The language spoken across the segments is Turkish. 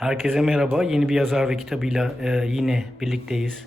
Herkese merhaba. Yeni bir yazar ve kitabıyla e, yine birlikteyiz.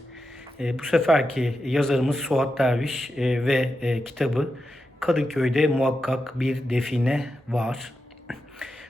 E, bu seferki yazarımız Suat Derviş e, ve e, kitabı Kadıköy'de muhakkak bir define var.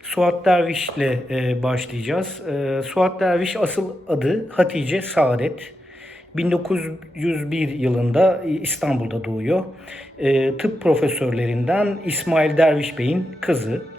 Suat Derviş ile e, başlayacağız. E, Suat Derviş asıl adı Hatice Saadet. 1901 yılında İstanbul'da doğuyor. E, tıp profesörlerinden İsmail Derviş Bey'in kızı.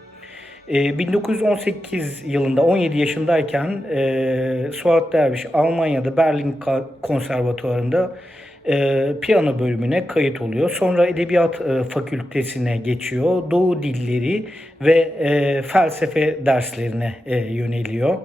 E, 1918 yılında 17 yaşındayken e, Suat Derviş Almanya'da Berlin Konservatuvarı'nda e, piyano bölümüne kayıt oluyor. Sonra Edebiyat e, Fakültesine geçiyor. Doğu dilleri ve e, felsefe derslerine e, yöneliyor.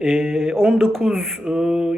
E, 19 e,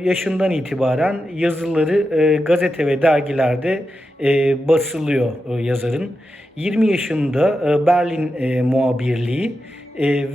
yaşından itibaren yazıları e, gazete ve dergilerde e, basılıyor yazarın. 20 yaşında Berlin muhabirliği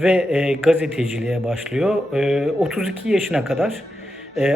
ve gazeteciliğe başlıyor. E, 32 yaşına kadar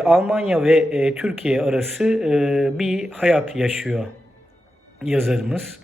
Almanya ve Türkiye arası bir hayat yaşıyor yazarımız.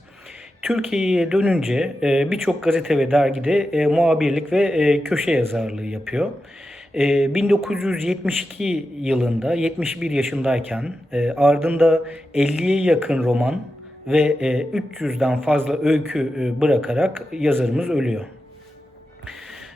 Türkiye'ye dönünce birçok gazete ve dergide muhabirlik ve köşe yazarlığı yapıyor. E, 1972 yılında 71 yaşındayken e, ardında 50'ye yakın roman ve e, 300'den fazla öykü e, bırakarak yazarımız ölüyor.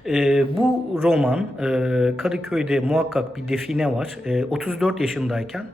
E, bu roman e, Kadıköy'de muhakkak bir define var. E, 34 yaşındayken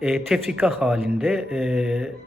e, tefrika halinde e,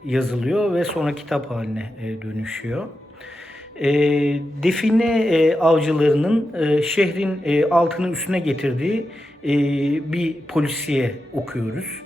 yazılıyor ve sonra kitap haline e, dönüşüyor. E, define e, avcılarının e, şehrin e, altını üstüne getirdiği e, bir polisiye okuyoruz.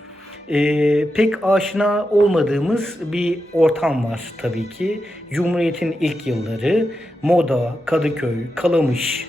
E, pek aşina olmadığımız bir ortam var tabii ki. Cumhuriyet'in ilk yılları, Moda, Kadıköy, Kalamış,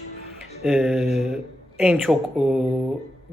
e, en çok e,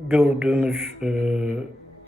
gördüğümüz e,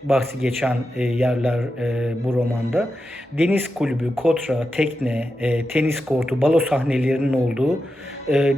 bahsi geçen e, yerler e, bu romanda. Deniz kulübü, kotra, tekne, e, tenis kortu, balo sahnelerinin olduğu.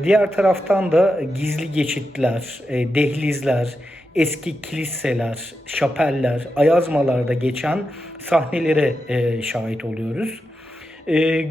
Diğer taraftan da gizli geçitler, dehlizler, eski kiliseler, şapeller, ayazmalarda geçen sahnelere şahit oluyoruz.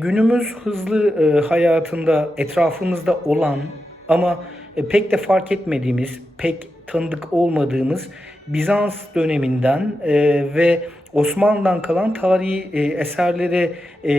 Günümüz hızlı hayatında etrafımızda olan ama pek de fark etmediğimiz, pek tanıdık olmadığımız Bizans döneminden e, ve Osmanlı'dan kalan tarihi e, eserlere e,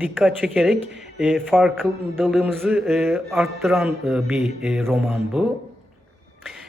dikkat çekerek e, farkındalığımızı e, arttıran e, bir e, roman bu.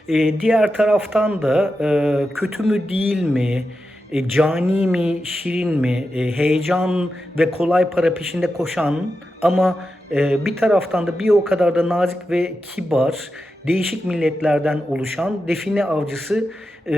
E, diğer taraftan da e, kötü mü değil mi, e, cani mi, şirin mi, e, heyecan ve kolay para peşinde koşan ama e, bir taraftan da bir o kadar da nazik ve kibar, değişik milletlerden oluşan define avcısı e,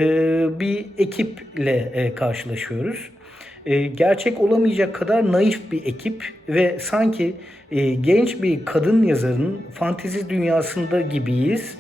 bir ekiple e, karşılaşıyoruz. E, gerçek olamayacak kadar naif bir ekip ve sanki genç bir kadın yazarın fantezi dünyasında gibiyiz.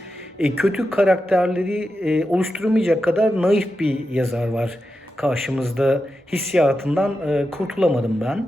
Kötü karakterleri e, oluşturamayacak kadar naif bir yazar var karşımızda. Hissiyatından kurtulamadım ben.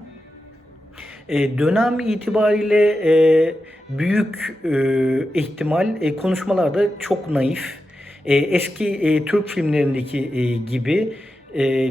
E, dönem itibariyle e, büyük e, ihtimal konuşmalarda çok naif. Eski Türk filmlerindeki gibi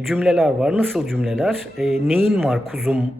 cümleler var. Nasıl cümleler? E, neyin var kuzum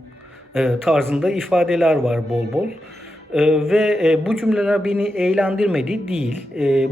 tarzında ifadeler var bol bol. Ve bu cümleler beni eğlendirmedi değil.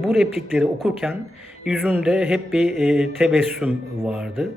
Bu replikleri okurken yüzümde hep bir tebessüm vardı.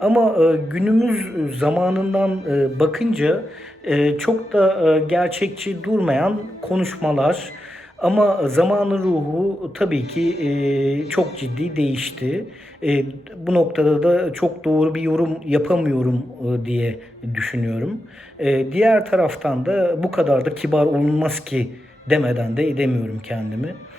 Ama e, günümüz zamanından e, bakınca e, çok da e, gerçekçi durmayan konuşmalar ama zamanın ruhu tabii ki e, çok ciddi değişti. E, bu noktada da çok doğru bir yorum yapamıyorum e, diye düşünüyorum. E, diğer taraftan da bu kadar da kibar olunmaz ki demeden de edemiyorum kendimi.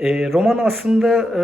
E, roman aslında e,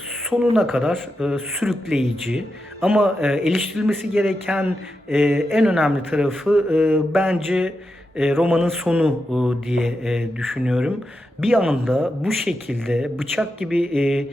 sonuna kadar e, sürükleyici ama e, eleştirilmesi gereken e, en önemli tarafı e, bence e, romanın sonu e, diye e, düşünüyorum. Bir anda bu şekilde bıçak gibi e,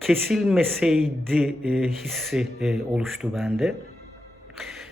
kesilmeseydi e, hissi e, oluştu bende.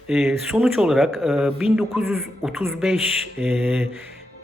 E, sonuç olarak e, 1935 e,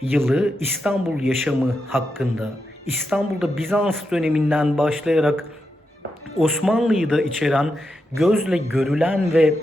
yılı İstanbul yaşamı hakkında İstanbul'da Bizans döneminden başlayarak Osmanlı'yı da içeren gözle görülen ve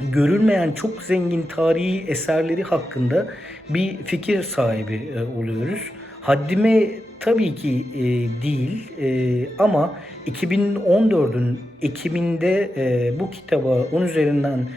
görülmeyen çok zengin tarihi eserleri hakkında bir fikir sahibi e, oluyoruz. Haddime tabii ki e, değil E, ama 2014'ün Ekim'inde e, bu kitaba 10 üzerinden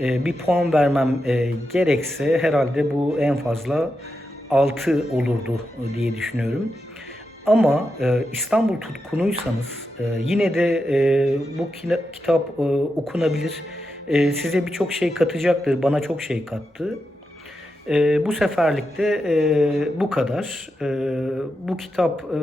e, bir puan vermem e, gerekse herhalde bu en fazla 6 olurdu diye düşünüyorum. Ama e, İstanbul tutkunuysanız e, yine de e, bu kitap e, okunabilir. E, size birçok şey katacaktır. Bana çok şey kattı. E, bu seferlikte e, bu kadar. E, bu kitap e,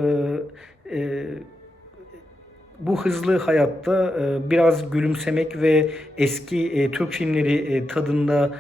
bu hızlı hayatta e, biraz gülümsemek ve eski e, Türk filmleri e, tadında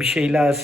bir şeyler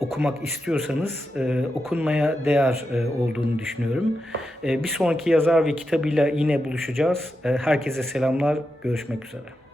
okumak istiyorsanız okunmaya değer olduğunu düşünüyorum. Bir sonraki yazar ve kitabıyla yine buluşacağız. Herkese selamlar. Görüşmek üzere.